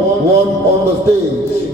one on the stage.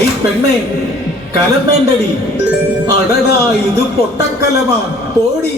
ஏய் பெண்ணே கலமேண்டடி அடடா இது பொட்டக்கலமா போடி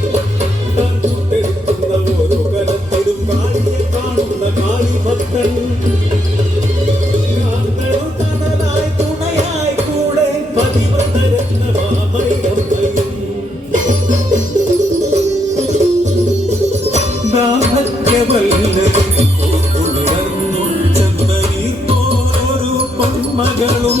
മകളും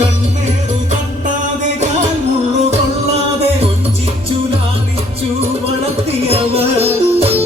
കണ്ണേറു തട്ടാതെ കാൽമുള്ളു കൊള്ളാതെ കൊഞ്ചിച്ചു ലാളിച്ചു വളർത്തിയവർ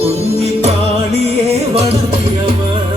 കുഞ്ഞിക്കാളിയെ വളർത്തിയവർ.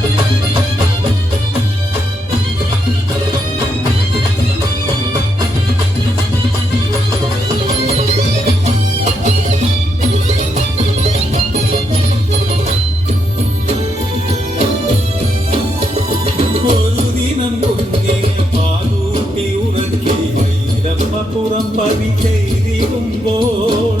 വൈരപ്പുറം പവി ചെയ്തിരുമ്പോൾ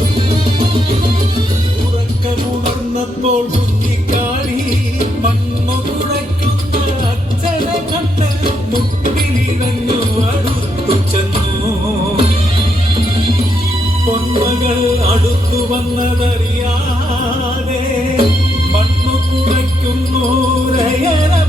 ഉറക്കമുണർന്നപ്പോൾ കുഞ്ഞിക്കാളി മണ്ണു കുഴയ്ക്കുന്ന അച്ഛനെ കണ്ട് മുട്ടിലിഴഞ്ഞു അടുത്തു ചെന്നു. പൊന്മകൾ അടുത്തു വന്നതറിയാതെ മണ്ണു കുടയ്ക്കുന്നു രയരപ്പൻ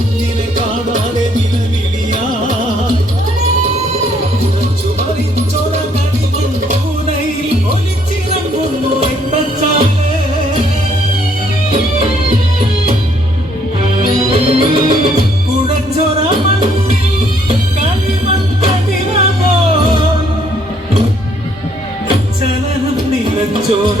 നിലച്ചോര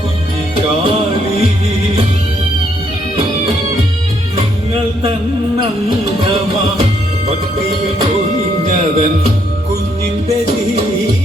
കുഞ്ഞിക്കാളി. നിങ്ങൾ തന്നന്തമാ ഭക്തിയിൽ പൊലിഞ്ഞവൻ കുഞ്ഞിന്റെ ജീവനല്ലേ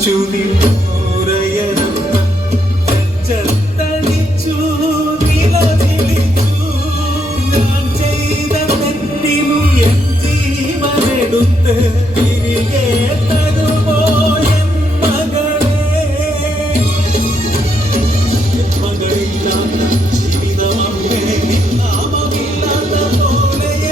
Chú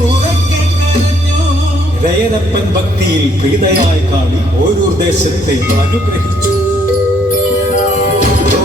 ഉറക്കെ കരഞ്ഞു. ദയനപ്പൻ ഭക്തിയിൽ പ്രീതയായി കാണി ഓരോ ദേശത്തെ അനുഗ്രഹിച്ചു.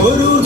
ഒരു